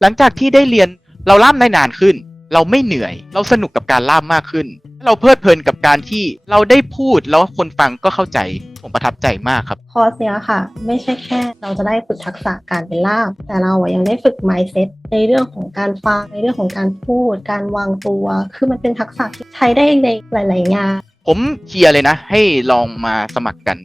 หลังจากที่ได้เรียนเราล่ามได้นานขึ้น เราไม่เหนื่อย เราสนุกกับการล่ามมากขึ้น เราเพลิดเพลินกับการที่เราได้พูดแล้วคนฟังก็เข้าใจผมประทับใจมากครับ คอร์สเนี้ยค่ะ ไม่ใช่แค่ เราจะได้ฝึกทักษะการเป็นล่าม แต่เราอะยังได้ฝึก mindset ในเรื่องของการฟังในเรื่องของการพูด การวางตัว คือมันเป็นทักษะที่ใช้ได้ในหลาย ๆ งาน ผมเชียร์เลยนะ ให้ลองมาสมัครกัน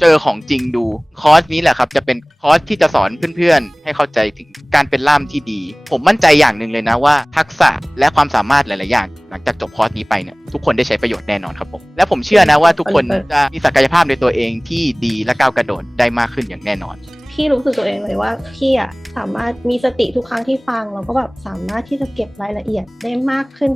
เจอของจริงดูคอร์สนี้แหละครับ จะเป็นคอร์สที่จะสอนเพื่อนๆ ให้เข้าใจถึงการเป็นล่ามที่ดี ผมมั่นใจอย่างหนึ่งเลยนะว่า ทักษะและความสามารถหลายๆอย่าง หลังจากจบคอร์สนี้ไปเนี่ยทุกคนได้ใช้ประโยชน์แน่นอนครับผมและผมเชื่อนะว่าทุกคนจะมีศักยภาพในตัวเองที่ดีและก้าวกระโดดได้มากขึ้นอย่างแน่นอน พี่รู้สึกตัวเองเลยว่าพี่อะสามารถมีสติทุกครั้งที่ฟัง แล้วก็แบบสามารถที่จะเก็บรายละเอียดได้มากขึ้น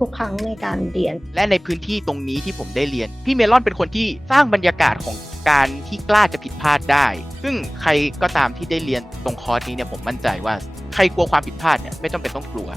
ทุกๆครั้งในการเรียน และในพื้นที่ตรงนี้ที่ผมได้เรียน พี่เมลอนเป็นคนที่สร้างบรรยากาศของการที่กล้าจะผิดพลาดได้ ซึ่งใครก็ตามที่ได้เรียนตรงคอร์สนี้เนี่ยผมมั่นใจว่าใครกลัวความผิดพลาดเนี่ยไม่ต้องเป็นต้องกลัว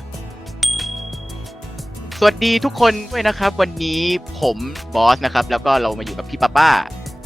สวัสดีทุกคนด้วยนะครับ วันนี้ผมบอสนะครับ แล้วก็เรามาอยู่กับพี่ป้าป้า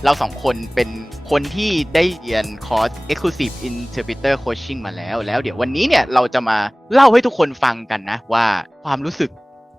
เราสองคนเป็น คนที่ได้เรียนคอร์ส Exclusive Interpreter Coaching มาแล้ว แล้วเดี๋ยววันนี้เนี่ยเราจะมาเล่าให้ทุกคนฟังกันนะ ว่าความรู้สึก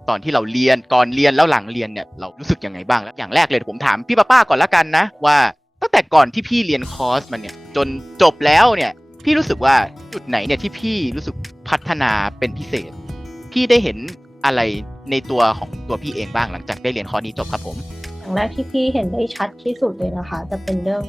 ตอนที่เราเรียนก่อนเรียนแล้วหลังเรียนเนี่ยเรารู้สึกยังไงบ้างแล้วอย่างแรกเลยผมถามพี่ป้าป้าก่อนละกันนะ ว่าตั้งแต่ก่อนที่พี่เรียนคอร์สมันเนี่ยจนจบแล้วเนี่ยพี่รู้สึกว่าจุดไหนเนี่ยที่พี่รู้สึกพัฒนาเป็นพิเศษ พี่ได้เห็นอะไรในตัวของตัวพี่เองบ้างหลังจากได้เรียนคอร์สนี้จบครับผมอย่างแรกที่พี่เห็นได้ชัดที่สุดเลยนะคะ จะเป็นเรื่อง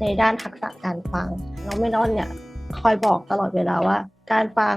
ในด้านทักษะการฟังน้องเมลอนเนี่ยคอยบอกตลอดเวลาว่า การฟัง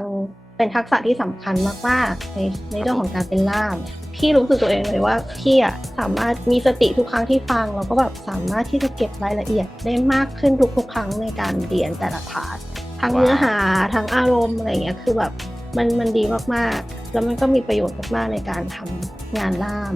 เป็นทักษะที่สำคัญมากๆในในเรื่องของการเป็นล่ามพี่รู้สึกตัวเองเลยว่าพี่อะสามารถมีสติทุกครั้งที่ฟังแล้วก็แบบสามารถที่จะเก็บรายละเอียดได้มากขึ้นทุกๆ ครั้งในการเรียนแต่ละพาร์ททั้งเนื้อหาทั้งอารมณ์อะไรเงี้ยคือแบบมันมันดีมากๆ แล้วมันก็มีประโยชน์มากๆในการทำงานล่าม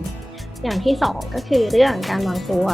อย่างที่สองก็คือเรื่องการวางตัว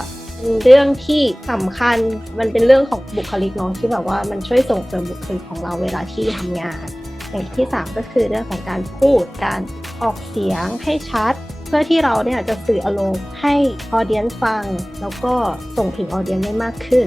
เป็นเรื่องที่สำคัญมันเป็นเรื่องของบุคลิกเน้องที่แบบว่ามันช่วยส่งเสริมบุคลิกของเราเวลาที่ทำงาน อย่างที่สามก็คือเรื่องของการพูดการออกเสียงให้ชัด เพื่อที่เราเนี่ยจะสื่ออารมณ์ให้ออเดียนฟัง แล้วก็ส่งถึงออเดียนได้มากขึ้น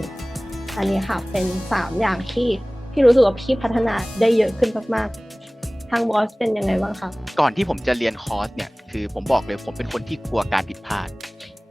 อันนี้ค่ะเป็นสามอย่างที่พี่รู้สึกว่าพี่พัฒนาได้เยอะขึ้นมากๆทางบอสเป็นยังไงบ้างคะก่อนที่ผมจะเรียนคอร์สเนี่ยคือผมบอกเลยผมเป็นคนที่กลัวการผิดพลาด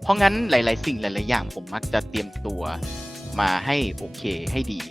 เพราะงั้นหลาย ๆ สิ่งหลาย ๆ อย่างผมมักจะเตรียมตัวมาให้โอเคให้ดี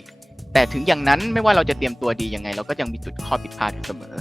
แต่ถึงอย่างนั้นไม่ว่าเราจะเตรียมตัวดียังไง เราก็ยังมีจุดข้อผิดพลาดอยู่เสมอ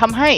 ทำให้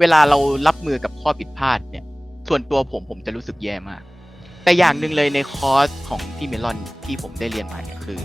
เวลาเรารับมือกับข้อผิดพลาดเนี่ย ส่วนตัวผมผมจะรู้สึกแย่มาก แต่อย่างหนึ่งเลยในคอร์สของพี่เมลอนที่ผมได้เรียนมาเนี่ยคือ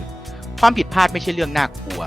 ความผิดพลาดไม่ใช่เรื่องน่ากลัว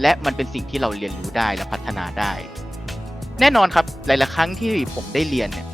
และมันเป็นสิ่งที่เราเรียนรู้ได้และพัฒนาได้ แน่นอนครับหลาย ๆ ครั้งที่ผมได้เรียนเนี่ย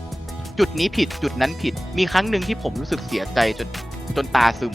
จุดนี้ผิดจุดนั้นผิด มีครั้งหนึ่งที่ผมรู้สึกเสียใจจนจนตาซึม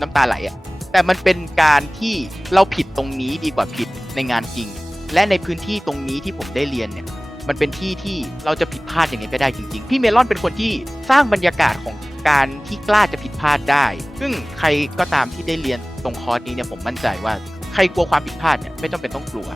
น้ำตาไหลอะ่ะแต่มันเป็นการที่เราผิดตรงนี้ดีกว่าผิดในงานจริง และในพื้นที่ตรงนี้ที่ผมได้เรียนเนี่ยมันเป็นที่ที่เราจะผิดพลาดอย่างไงก็ได้จริง ๆ พี่เมลอนเป็นคนที่สร้างบรรยากาศของการที่กล้าจะผิดพลาดได้ ซึ่งใครก็ตามที่ได้เรียนตรงคอร์สนี้เนี่ยผมมั่นใจว่าใครกลัวความผิดพลาดเนี่ยไม่ต้องเป็นต้องกลัว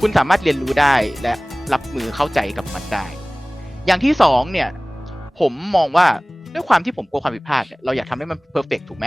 คุณสามารถเรียนรู้ได้และรับมือเข้าใจกับมันได้ อย่างที่สองเนี่ย ผมมองว่าด้วยความที่ผมกลัวความผิดพลาดเนี่ยเราอยากทำให้มันเพอร์เฟกถูกไหม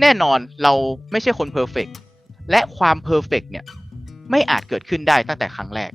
แน่นอนเราไม่ใช่คนเพอร์เฟกและความเพอร์เฟกเนี่ยไม่อาจเกิดขึ้นได้ตั้งแต่ครั้งแรก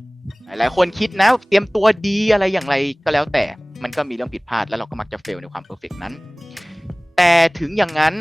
หลายคนคิดนะ เตรียมตัวดีอะไรอย่างไรก็แล้วแต่มันก็มีเรื่องผิดพลาด แล้วเราก็มักจะเฟลในความเพอร์เฟกนั้น แต่ถึงอย่างนั้น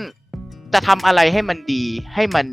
จะทำอะไรให้มันดีให้มัน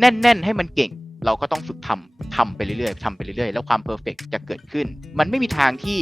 แน่น ๆ ให้มันเก่ง เราก็ต้องฝึกทำทำไปเรื่อยๆทำไปเรื่อยๆ แล้วความเพอร์เฟกจะเกิดขึ้น มันไม่มีทางที่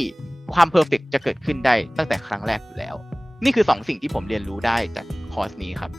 ความเพอร์เฟกจะเกิดขึ้นได้ตั้งแต่ครั้งแรกอยู่แล้ว นี่คือสองสิ่งที่ผมเรียนรู้ได้จากคอร์สนี้ครับ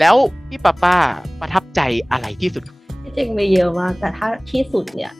แล้วพี่ป้าป้าประทับใจอะไรที่สุดที่จริงมีเยอะมาก แต่ถ้าที่สุดเนี่ย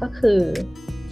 ก็คือ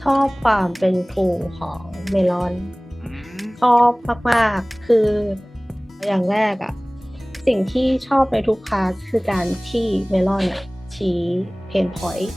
ชอบความเป็นครูของเมลอนอืมชอบมากๆ คืออย่างแรกอะสิ่งที่ชอบในทุกคลาสคือการที่เมลอนอะชี้เพนพอยต์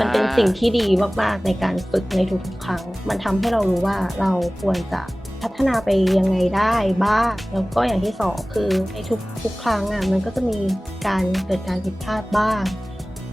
มันเป็นสิ่งที่ดีมากๆในการฝึกในทุกๆครั้ง มันทำให้เรารู้ว่าเราควรจะพัฒนาไปยังไงได้บ้าง แล้วก็อย่างที่สองคือในทุกทุกครั้งอะมันก็จะมีการเกิดการผิดพลาดบ้าง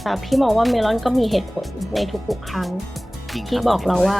แต่พี่มองว่าเมลอนก็มีเหตุผลในทุกๆครั้งจริงคบที่บอกเราว่า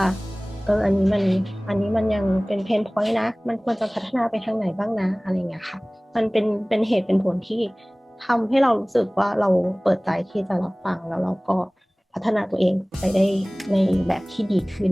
เอออันนี้มันอันนี้มันยังเป็นเพนพอยต์นะ มันควรจะพัฒนาไปทางไหนบ้างนะอะไรอย่างเงี้ยค่ะ มันเป็นเป็นเหตุเป็นผลที่ทำให้เรารู้สึกว่าเราเปิดใจที่จะรับฟังแล้วเราก็ พัฒนาตัวเองไปได้ในแบบที่ดีขึ้น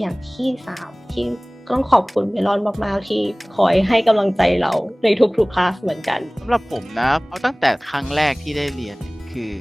อย่างที่สามที่ต้องขอบคุณเมลอนมาก ๆ ที่คอยให้กำลังใจเราในทุกๆคลาสเหมือนกันสำหรับผมนะ เอาตั้งแต่ครั้งแรกที่ได้เรียนคือ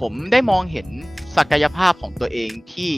ผมได้มองเห็นศักยภาพของตัวเองที่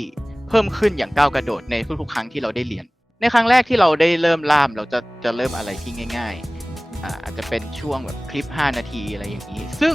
เพิ่มขึ้นอย่างก้าวกระโดดในทุกๆ ครั้งที่เราได้เรียน ในครั้งแรกที่เราได้เริ่มล่ามเราจะจะเริ่มอะไรที่ง่าย ๆอาอาจจะเป็นช่วงแบบคลิป 5 นาทีอะไรอย่างนี้ ซึ่ง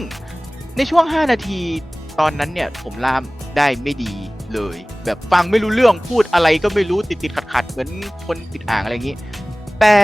ในช่วง 5 นาที ตอนนั้นเนี่ยผมล่ามได้ไม่ดีเลย แบบฟังไม่รู้เรื่องพูดอะไรก็ไม่รู้ติดติดขัดขัดเหมือนคนติดอ่างอะไรอย่างนี้ แต่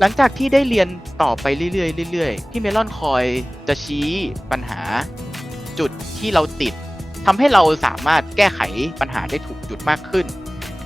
หลังจากที่ได้เรียนต่อไปเรื่อยๆเรื่อยๆพี่เมลอนคอยจะชี้ปัญหาจุดที่เราติดทำให้เราสามารถแก้ไขปัญหาได้ถูกจุดมากขึ้น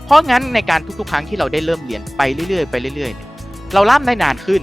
เพราะงั้นในการทุกๆ ครั้งที่เราได้เริ่มเรียนไปเรื่อยๆไปเรื่อยๆ เราล่ามได้นานขึ้น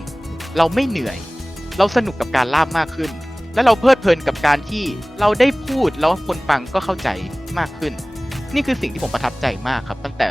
เราไม่เหนื่อย เราสนุกกับการล่ามมากขึ้น และเราเพลิดเพลินกับการที่เราได้พูดแล้วคนฟังก็เข้าใจมากขึ้น นี่คือสิ่งที่ผมประทับใจมากครับ ตั้งแต่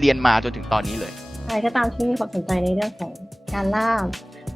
เรียนมาจนถึงตอนนี้เลยใครก็ตามที่มีความสนใจในเรื่องของการล่าม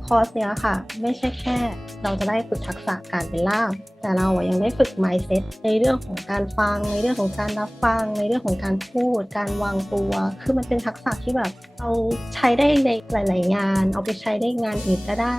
คอร์สเนี้ยค่ะ ไม่ใช่แค่ เราจะได้ฝึกทักษะการเป็นล่าม แต่เราอะยังได้ฝึก mindset ในเรื่องของการฟัง ในเรื่องของการรับฟัง ในเรื่องของการพูด การวางตัว คือมันเป็นทักษะที่แบบเราใช้ได้ในหลาย ๆ งาน เอาไปใช้ได้งานอื่นก็ได้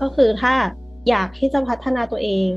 ก็คือถ้า อยากที่จะพัฒนาตัวเอง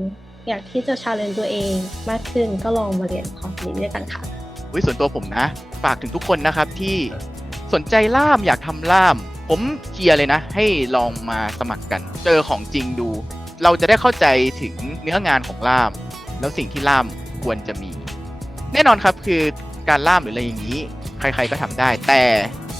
อยากที่จะ challenge ตัวเองมากขึ้นก็ลองมาเรียนคอร์สนี้ด้วยกันค่ะวิส่วนตัวผมนะ ฝากถึงทุกคนนะครับที่สนใจล่ามอยากทำล่าม ผมเชียร์เลยนะ ให้ลองมาสมัครกัน เจอของจริงดู เราจะได้เข้าใจถึงเนื้องานของล่าม แล้วสิ่งที่ล่ามควรจะมี แน่นอนครับคือการล่ามหรืออะไรอย่างนี้ ใครๆก็ทำได้ แต่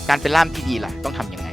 การเป็นล่ามที่ดีล่ะ ต้องทำยังไง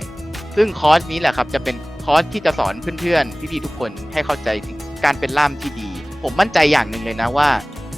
ซึ่งคอร์สนี้แหละครับจะเป็น คอร์สที่จะสอนเพื่อนๆพี่ๆทุกคนให้เข้าใจถึงการเป็นล่ามที่ดี ผมมั่นใจอย่างหนึ่งเลยนะว่า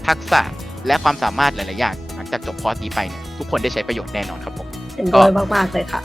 ทักษะและความสามารถหลายๆอย่างหลังจากจบคอร์สนี้ไปเนี่ยทุกคนได้ใช้ประโยชน์แน่นอนครับผมเป็นด้วยมากๆเลยค่ะ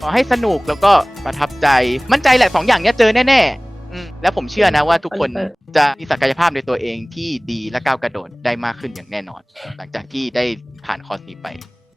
ขอให้สนุกแล้วก็ประทับใจมั่นใจแหละสองอย่างเนี้ยเจอแน่ๆอืมแล้วผมเชื่อนะว่าทุกคนเออจะมีศักยภาพในตัวเองที่ดีและก้าวกระโดดได้มากขึ้นอย่างแน่นอน หลังจากที่ได้ผ่านคอร์สนี้ไป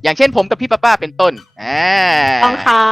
อย่างเช่นผมกับพี่ป้าป้าเป็นต้นอ่าต้องค่ะ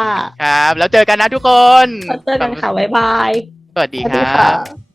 ครับ แล้วเจอกันนะทุกคนแล้วเจอกันค่ะ บ๊ายบาย สวัสดีสวัสคดีรัค่ะบ